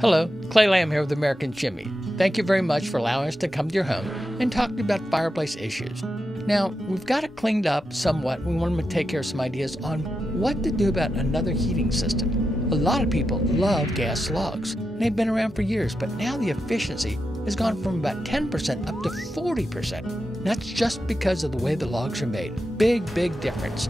Hello, Clay Lamb here with American Chimney. Thank you very much for allowing us to come to your home and talk to you about fireplace issues. Now, we've got it cleaned up somewhat. We want to take care of some ideas on what to do about another heating system. A lot of people love gas logs. They've been around for years, but now the efficiency has gone from about 10% up to 40%. That's just because of the way the logs are made. Big, big difference.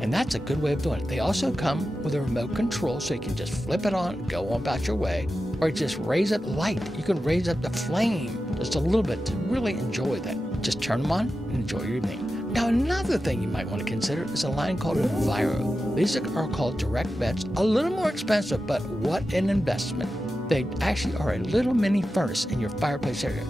And that's a good way of doing it. They also come with a remote control so you can just flip it on, go on about your way, or just raise it light. You can raise up the flame just a little bit to really enjoy that. Just turn them on and enjoy your evening. Now, another thing you might want to consider is a line called Enviro. These are called direct beds, a little more expensive, but what an investment. They actually are a little mini furnace in your fireplace area.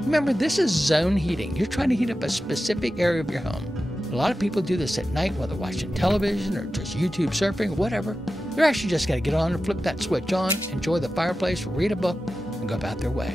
Remember, this is zone heating. You're trying to heat up a specific area of your home. A lot of people do this at night while they're watching television or just YouTube surfing or whatever. They're actually just going to get on and flip that switch on, enjoy the fireplace, read a book, and go about their way.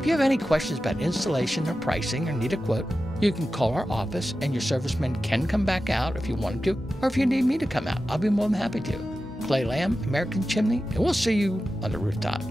If you have any questions about installation or pricing or need a quote, you can call our office and your serviceman can come back out if you want to, or if you need me to come out, I'll be more than happy to. Clay Lamb, American Chimney, and we'll see you on the rooftop.